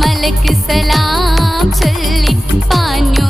മലക്ക് സലാം ചൊല്ലി പാഞ്ഞു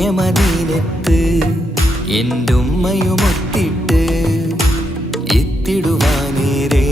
പുണ്യമദീനത്ത് എന്റെ ഉമ്മയുമൊത്തിട്ട് എത്തിടുവാനേരേ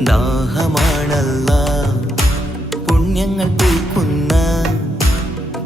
ദാഹമാണല്ല. പുണ്യങ്ങൾ പൂക്കുന്ന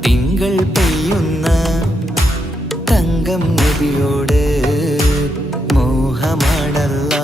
തിങ്കൾ പെയ്യുന്ന തങ്കം നബിയോട് മോഹമാണല്ല.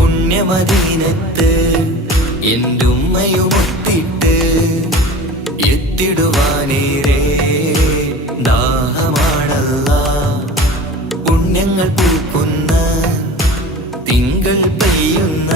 പുണ്യമദീനത്ത് എന്റെ ഉമ്മയുമൊത്തി എത്തിടുവാനേരേ ദാഹമാണല്ല പുണ്യങ്ങൾ പൂക്കുന്ന തിങ്കൾ പെയ്യുന്ന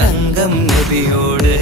തങ്കം നബിയോട്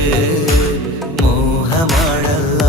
മോഹമാണല്ല.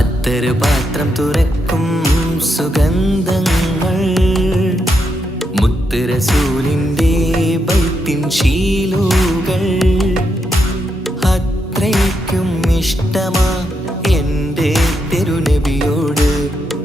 അത്തരു പാത്രം തുറക്കും സുഗന്ധങ്ങൾ മുത്തുരസൂലിന്റെ ബൈത്തിൻ ശീലുകൾ. അത്രയ്ക്കും ഇഷ്ടമാ എന്റെ തെരുനബിയോട്.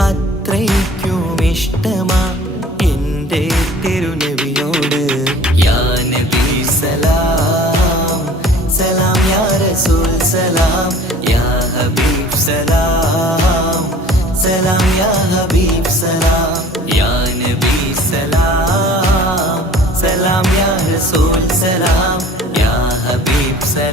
അത്രയ്ക്കും ഇഷ്ടമാ എന്റെ തെരുനബി.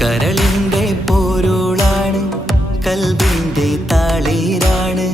കരളിന്റെ പോരുളാണ് കൽബിന്റെ താളീരാണ്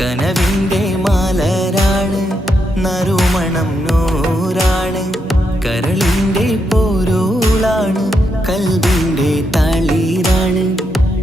കനവിന്റെ മാലരാണ് നറുമണം നൂറാണ്. കരളിന്റെ പോരുളാണ് കൽബിന്റെ താളീരാണ്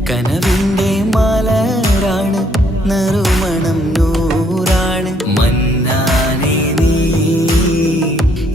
കനവിന്റെ മാലരാണ് നറുമണം നൂറാണ്. മന്നാനെ നീ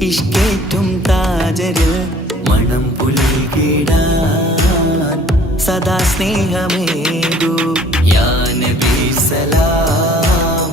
ഇഷ്കേറ്റും പുൽകിടാൻ സദാ സ്നേഹമേകൂ യാ നബി സലാം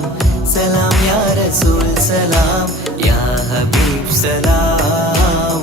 സലാം യാ റസൂൽ സലാം യാ ഹബീബ് സലാം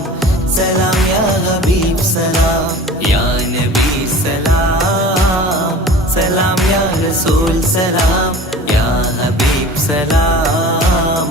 സലാം യാ ഹബീബ് സലാം യാ നബി സലാം സലാം യാ റസൂൽ സലാം യാ ഹബീബ് സലാം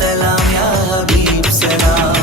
സലാം യാ ഹബീബ് സലാം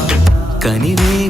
കനിവേഗു സുബഹാനെ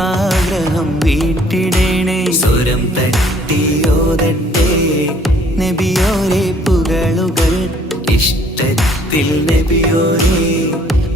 ആഗ്രഹം വീട്ടിടേണേ. സ്വരം തട്ടിയോതട്ടെ നബിയോരെ പുകളുകൾ ഇഷ്ടത്തിൽ നബിയോരെ.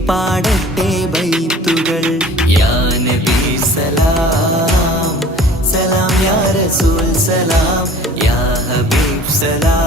പാടട്ടെ ബൈത്തുകൾ. യാ നബി സലാം. സലാം യാ റസൂൽ സലാം. യാ ഹബീബ് സലാം.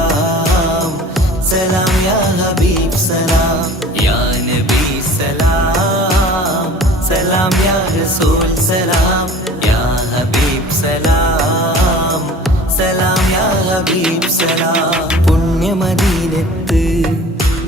ഹബീബ് സലാം. പുണ്യമദീനത്ത്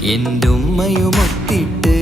എന്റെ ഉമ്മയുമൊത്തിട്ട്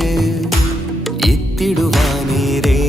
എത്തിടുവാനേരേ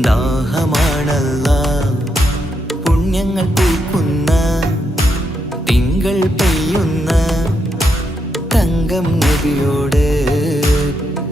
ദാഹമാണല്ല. പുണ്യങ്ങൾ പൂക്കുന്ന തിങ്കൾ പെയ്യുന്ന തങ്കം നബിയോട്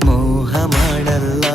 മോഹമാണല്ല.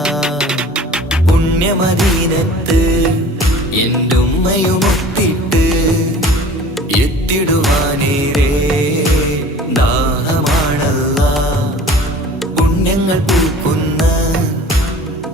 പുണ്യമദീനത്ത് എന്റെ ഉമ്മയുമൊത്തിട്ട് എത്തിടുവാനേരേ ദാഹമാണല്ല. പുണ്യങ്ങൾ പൂക്കുന്ന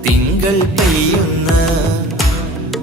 തിങ്കൾ പെയ്യുന്ന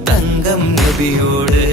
തങ്കം നബിയോട്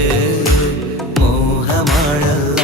മോഹമാണല്ല.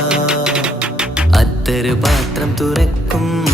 അത്തരു പാത്രം തുറക്കും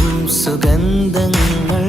സുഗന്ധങ്ങൾ.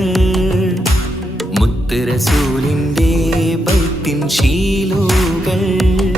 മുത്തുരസൂലിന്റെ ബൈത്തിൻ ശീലുകൾ.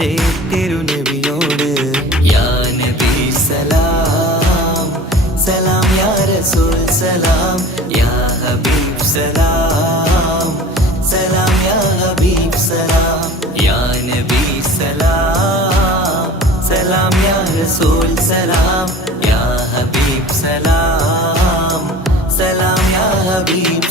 എന്റെ തിരുനബിയോട് യാ നബി സലാം. സലാം യാ റസൂൽ സലാം. യാ ഹബീബ് സലാം. സലാം യാ ഹബീബ് സലാം. യാ നബി സലാം. സലാം യാ റസൂൽ സലാം. യാ ഹബീബ് സലാം. സലാം യാ ഹബീബ്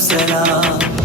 സലാം.